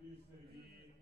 efterlyser vi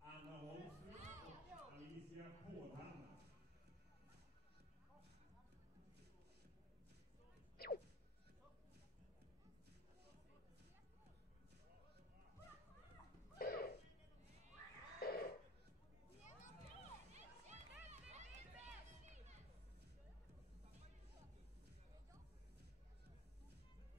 Anna Holmström och Alicia Pålhammar.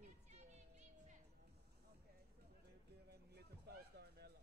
Det blev en liten paus däremellan.